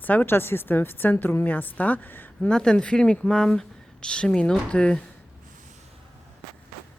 Cały czas jestem w centrum miasta. Na ten filmik mam 3 minuty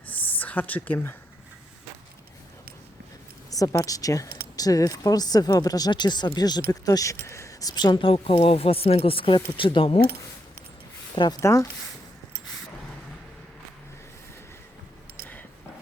z haczykiem. Zobaczcie, czy w Polsce wyobrażacie sobie, żeby ktoś sprzątał koło własnego sklepu czy domu? Prawda?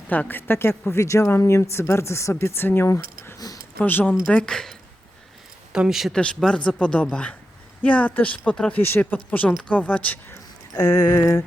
Tak, tak jak powiedziałam, Niemcy bardzo sobie cenią porządek. To mi się też bardzo podoba. Ja też potrafię się podporządkować e,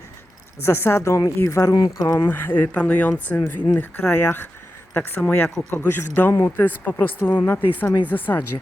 zasadom i warunkom e, panującym w innych krajach, tak samo jak u kogoś w domu. To jest po prostu na tej samej zasadzie.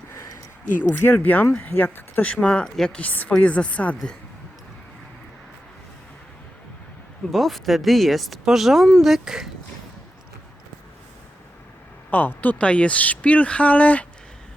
I uwielbiam, jak ktoś ma jakieś swoje zasady. Bo wtedy jest porządek. O, tutaj jest szpilhale.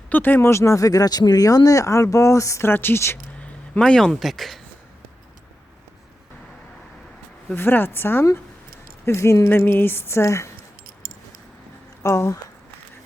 Tutaj można wygrać miliony albo stracić majątek. Wracam w inne miejsce. O,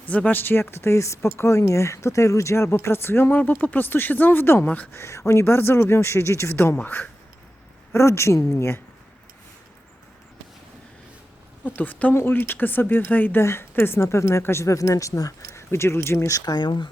zobaczcie, jak tutaj jest spokojnie. Tutaj ludzie albo pracują, albo po prostu siedzą w domach. Oni bardzo lubią siedzieć w domach. Rodzinnie. O tu w tą uliczkę sobie wejdę. To jest na pewno jakaś wewnętrzna, gdzie ludzie mieszkają.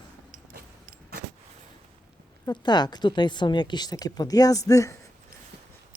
No tak, tutaj są jakieś takie podjazdy.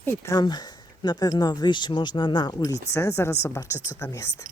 I tam na pewno wyjść można na ulicę. Zaraz zobaczę, co tam jest.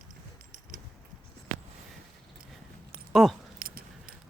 O,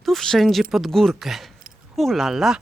tu wszędzie pod górkę. Ulala.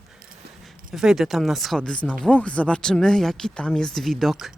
Wejdę tam na schody znowu. Zobaczymy, jaki tam jest widok.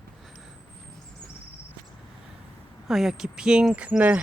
O, jakie piękne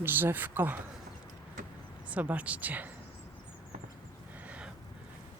drzewko. Zobaczcie.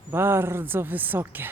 Bardzo wysokie.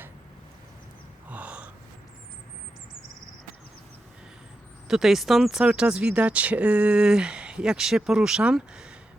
Tutaj stąd cały czas widać, yy, jak się poruszam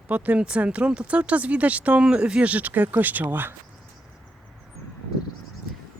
po tym centrum, to cały czas widać tą wieżyczkę kościoła.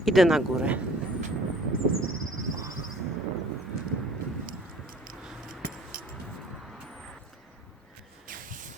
Idę na górę.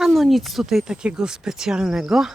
No nic tutaj takiego specjalnego.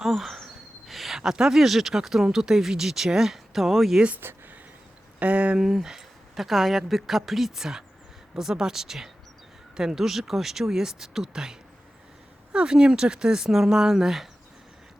O, a ta wieżyczka, którą tutaj widzicie, to jest em, taka jakby kaplica. Bo zobaczcie, ten duży kościół jest tutaj. A w Niemczech to jest normalne.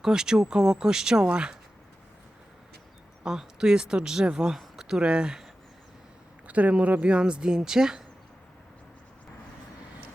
Kościół koło kościoła. O, tu jest to drzewo, które, któremu robiłam zdjęcie.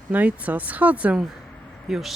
No i co? Schodzę już.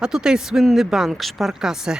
A tutaj słynny bank, Sparkasse.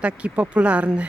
Taki popularny.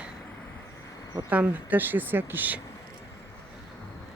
Bo tam też jest jakiś,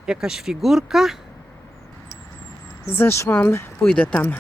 jakaś figurka. Zeszłam, pójdę tam.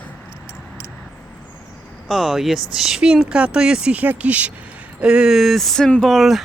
O, jest świnka, to jest ich jakiś yy, symbol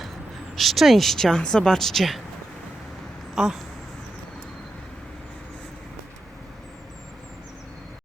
szczęścia. Zobaczcie. O.